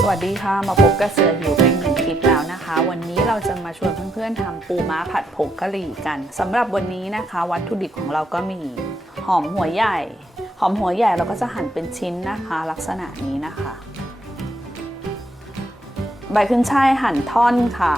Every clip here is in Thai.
สวัสดีค่ะ มาพบกับเสือหิวเป็นหนึ่งคลิปแล้วนะคะ วันนี้เราจะมาชวนเพื่อนๆทำปูม้าผัดผงกะหรี่กันสำหรับวันนี้นะคะ วัตถุดิบของเราก็มีหอมหัวใหญ่ หอมหัวใหญ่เราก็จะหั่นเป็นชิ้นนะคะ ลักษณะนี้นะคะ ใบขึ้นช่ายหั่นท่อนค่ะ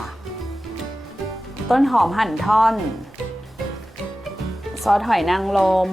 ต้นหอมหั่นท่อน ซอสหอยนางรม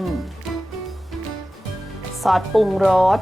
ซอสปรุงรส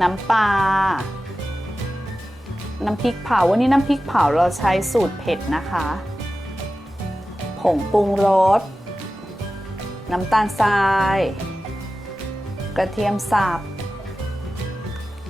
น้ำปลา น้ำพริกเผา วันนี้น้ำพริกเผาเราใช้สูตรเผ็ดนะคะ ผงปรุงรส น้ำตาลทราย กระเทียมสับ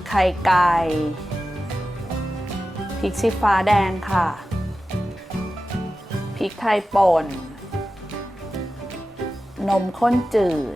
ไข่ไก่ พริกชี้ฟ้าแดงค่ะ พริกไทยป่น นมข้นจืด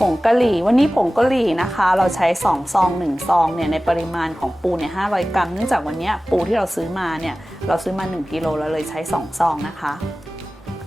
ผงกะหรี่ วันนี้ผงกะหรี่นะคะ เราใช้ 2 ซอง 1 ซองเนี่ยในปริมาณของปูเนี่ย500 กรัม เนื่องจากวันนี้ปูที่เราซื้อมาเนี่ยเราซื้อมา 1กิโลเราเลยใช้ 2 ซองนะคะ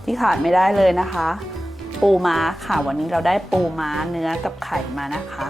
ที่ขาดไม่ได้เลยนะคะ ปูม้าค่ะวันนี้เราได้ปูม้าเนื้อกับไข่มานะคะ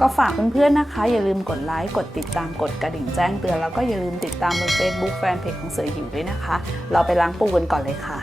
ก็ฝากเพื่อนๆนะคะ อย่าลืมกดไลค์กดติดตามกดกระดิ่งแจ้งเตือนแล้วก็อย่าลืมติดตามบน Facebook แฟนเพจของเสือหิวด้วยนะคะ เราไปล้างปูกันก่อนเลยค่ะ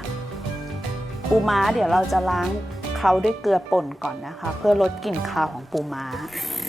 ปูม้าเดี๋ยวเราจะล้าง เคล้าด้วยเกลือป่นก่อนนะคะ เพื่อลดกลิ่นคาวของปูม้า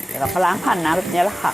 เดี๋ยวเราก็ล้างผ่านน้ำแบบนี้แหละค่ะ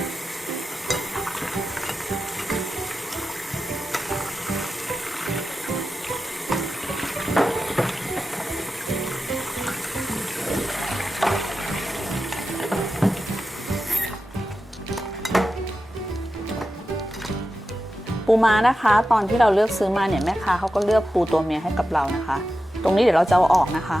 ปูม้านะคะ ตอนที่เราเลือกซื้อมาเนี่ยแม่ค้าเขาก็เลือกปูตัวเมียให้กับเรานะคะ ตรงนี้เดี๋ยวเราจะเอาออกนะคะ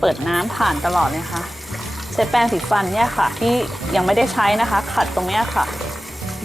เปิดน้ำผ่านตลอดเลยค่ะใช้แปรงสีฟันเนี่ยค่ะ ที่ยังไม่ได้ใช้นะคะ ขัดตรงเนี้ยค่ะ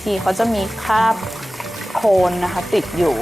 ทีเขาจะมีคราบโคลนนะคะ ติดอยู่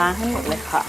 ล้างให้หมดเลยค่ะ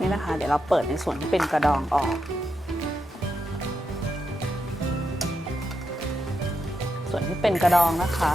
นี่นะคะ เดี๋ยวเราเปิดในส่วนที่เป็นกระดองออก ส่วนที่เป็นกระดองนะคะ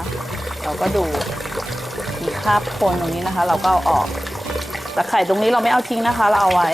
เราก็ดูมีคราบโคลนตรงนี้นะคะ เราก็เอาออกแต่ไข่ตรงนี้เราไม่เอาทิ้งนะคะ เราเอาไว้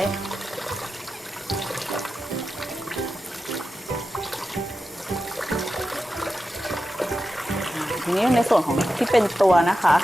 ทีนี้ในส่วนของที่เป็นตัวนะคะ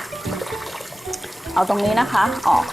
เอาตรงนี้นะคะออก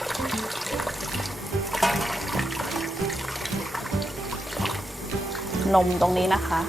นมตรงนี้นะคะ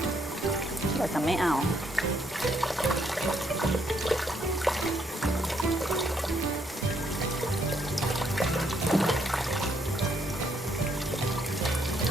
เราจะไม่เอา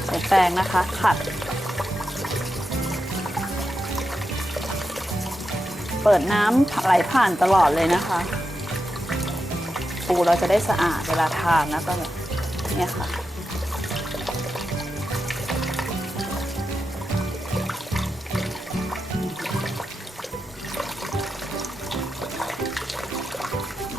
ใช้แปรงนะคะขัด ปิดน้ำไหลผ่านตลอดเลยนะคะ ปูเราจะได้สะอาดเวลาทานนะก็เนี่ยค่ะ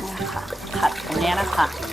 นี่ค่ะผัดตรงนี้นะคะ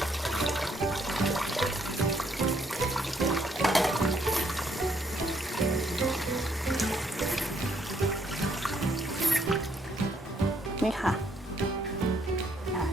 นี่ค่ะ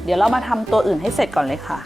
เดี๋ยวเรามาทำตัวอื่นให้เสร็จก่อนเลยค่ะ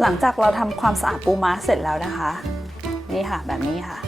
หลังจากเราทำความสะอาดปูม้าเสร็จแล้วนะคะ นี่ค่ะแบบนี้ค่ะ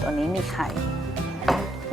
ตัวนี้มีไข่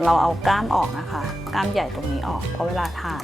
เราเอาก้ามออกนะคะก้ามใหญ่ตรงนี้ออก เพราะเวลาทาน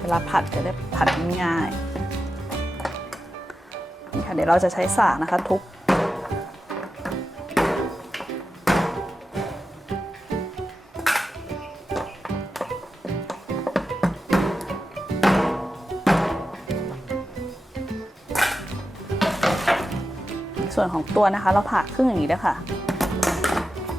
เวลาผัดจะได้ผัดง่ายนี่ค่ะเดี๋ยวเราจะใช้สากนะคะทุบ ส่วนของตัวนะคะ เราผ่าครึ่งอย่างนี้ด้วยค่ะ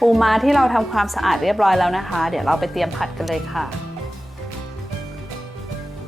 ปูม้าที่เราทำความสะอาดเรียบร้อยแล้วนะคะ เดี๋ยวเราไปเตรียมผัดกันเลยค่ะ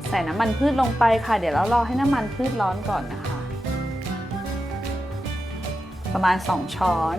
ใส่น้ำมันพืชลงไปค่ะ เดี๋ยวเรารอให้น้ำมันพืชร้อนก่อนนะคะ ประมาณ 2 ช้อน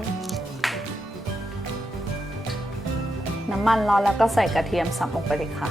น้ำมันร้อนแล้วก็ใส่กระเทียมสับลงไปเลยค่ะ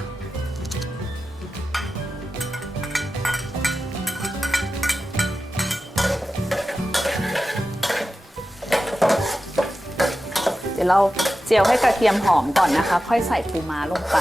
ยวเราเจียวให้กระเทียมหอมก่อนนะคะ ค่อยใส่ปูม้าลงไป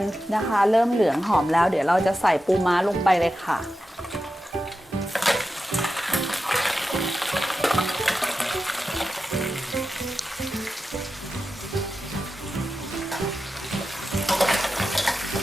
มนะคะ เริ่มเหลืองหอมแล้ว เดี๋ยวเราจะใส่ปูม้าลงไปเลยค่ะ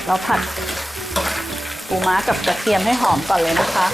เราผัดปูม้ากับกระเทียมให้หอมก่อนเลยนะคะ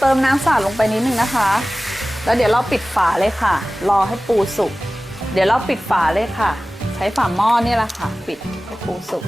เติมน้ำสาดลงไปนิดนึงนะคะ แล้วเดี๋ยวเราปิดฝาเลยค่ะ รอให้ปูสุก เดี๋ยวเราปิดฝาเลยค่ะ ใช้ฝาหม้อนี่แหละค่ะ ปิดให้ปูสุก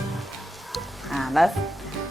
อ่าแล้ว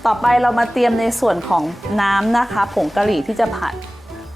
ต่อไปเรามาเตรียมในส่วนของน้ำนะคะ ผงกะหรี่ที่จะผัด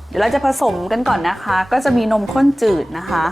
เดี๋ยวเราจะผสมกันก่อนนะคะ ก็จะมีนมข้นจืดนะคะ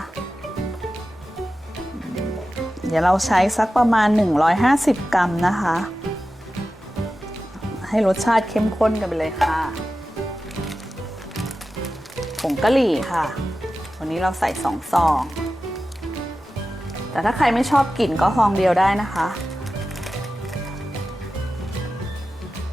เดี๋ยวเราใช้สักประมาณ 150 กรัมนะคะ ให้รสชาติเข้มข้นกันไปเลยค่ะ งกะหรี่ค่ะ วันนี้เราใส่สองซอง แต่ถ้าใครไม่ชอบกลิ่นก็ซองเดียวได้นะคะ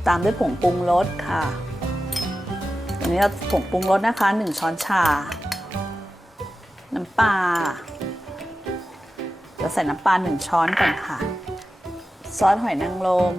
ตามด้วยผงปรุงรสค่ะวันนี้เราผงปรุงรสนะคะ 1 ช้อนชา น้ำปลาเราใส่น้ำปลา1ช้อนก่อนค่ะ ซอสหอยนางรม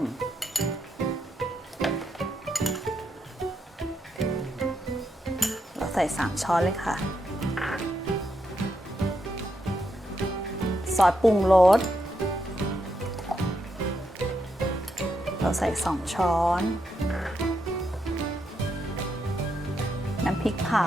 ใส่ 3 ช้อนเลยค่ะ ซอสปรุงรส เราใส่ 2 ช้อน น้ำพริกเผา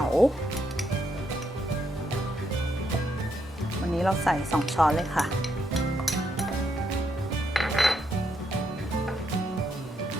วันนี้เราใส่ 2 ช้อนเลยค่ะ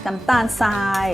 น้ำตาลทราย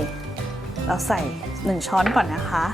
เราใส่ 1 ช้อนก่อนนะคะ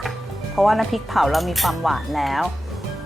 ราะว่าน้ำพริกเผาเรามีความหวานแล้ว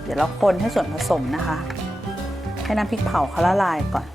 เดี๋ยวเราคนให้ส่วนผสมนะคะ ให้น้ำพริกเผาเขาละลายก่อน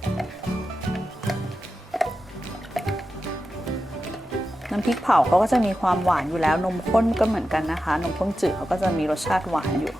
น้ำพริกเผาเขาก็จะมีความหวานอยู่แล้ว นมข้นก็เหมือนกันนะคะ นมข้นจืดเขาก็จะมีรสชาติหวานอยู่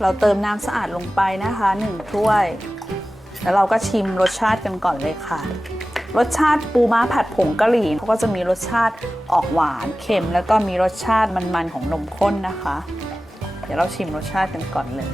เราเติมน้ำสะอาดลงไปนะคะ 1 ถ้วย แล้วเราก็ชิมรสชาติกันก่อนเลยค่ะ รสชาติปูม้าผัดผงกะหรี่เขาก็จะมีรสชาติออกหวานเค็ม แล้วก็มีรสชาติมันๆของนมข้นนะคะ เดี๋ยวเราชิมรสชาติกันก่อนเลย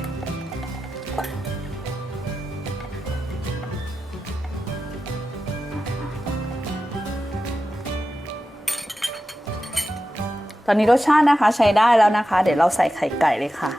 ตอนนี้รสชาตินะคะใช้ได้แล้วนะคะ เดี๋ยวเราใส่ไข่ไก่เลยค่ะ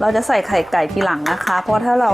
เราจะใส่ไข่ไก่ทีหลังนะคะ เพราะถ้าเรา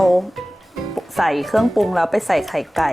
ใส่เครื่องปรุงแล้วไปใส่ไข่ไก่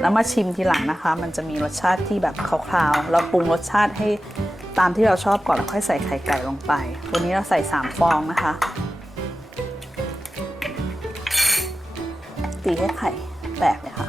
แล้วมาชิมทีหลังนะคะ มันจะมีรสชาติที่แบบคาวๆเราปรุงรสชาติให้ตามที่เราชอบก่อนแล้วค่อยใส่ไข่ไก่ลงไป วันนี้เราใส่ 3 ฟองนะคะ ตีให้ไข่แตกเลยค่ะ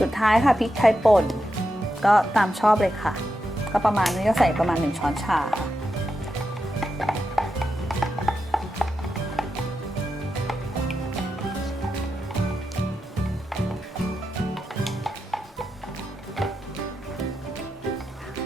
สุดท้ายค่ะพริกไทยป่นก็ตามชอบเลยค่ะ ก็ประมาณนี้ก็ใส่ประมาณ 1 ช้อนชา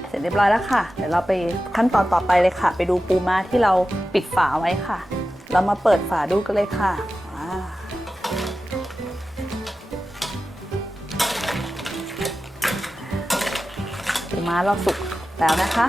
เสร็จเรียบร้อยแล้วค่ะ เดี๋ยวเราไปขั้นตอนต่อไปเลยค่ะ ไปดูปูม้าที่เราปิดฝาไว้ค่ะ เรามาเปิดฝาดูกันเลยค่ะปูม้าเราสุก แล้วนะคะ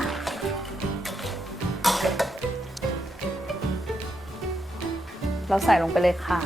เราใส่ลงไปเลยค่ะ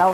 เรา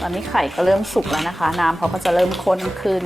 ตอนนี้ไข่ก็เริ่มสุกแล้วนะคะ น้ำเขาก็จะเริ่มข้นขึ้น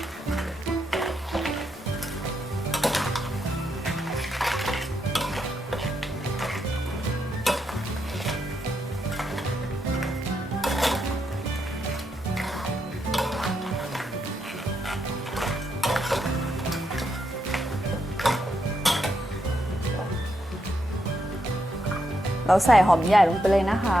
เราใส่หอมใหญ่ลงไปเลยนะคะ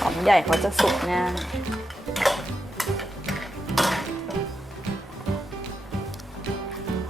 หอมใหญ่เขาจะสุกง่าย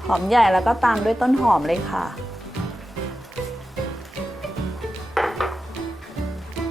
หอมใหญ่แล้วก็ตามด้วยต้นหอมเลยค่ะ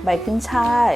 ใบขึ้นช่าย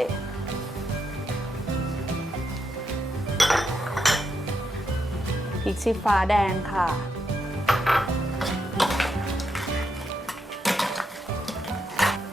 พริกชี้ฟ้าแดงค่ะ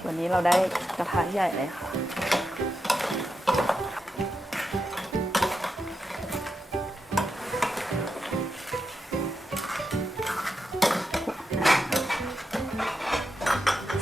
วันนี้เราได้กระทะใหญ่เลยค่ะ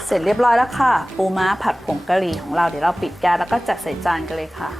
เสร็จเรียบร้อยแล้วค่ะ ปูม้าผัดผงกะหรี่ของเราเดี๋ยวเราปิดแก๊สแล้วก็จัดใส่จานกันเลยค่ะ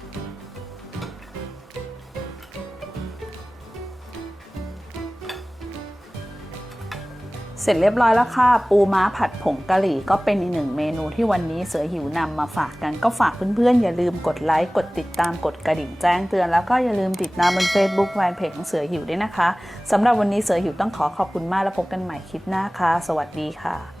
เสร็จเรียบร้อยแล้วค่ะ ปูม้าผัดผงกะหรี่ก็เป็นอีกหนึ่งเมนูที่วันนี้เสือหิวนำมาฝากกันก็ฝากเพื่อนๆ อย่าลืมกดไลค์กดติดตามกดกระดิ่งแจ้งเตือนแล้วก็อย่าลืมติดตามบน Facebook แฟนเพจของเสือหิวด้วยนะคะสำหรับวันนี้เสือหิวต้องขอขอบคุณมากแล้วพบกันใหม่คลิปหน้าค่ะ สวัสดีค่ะ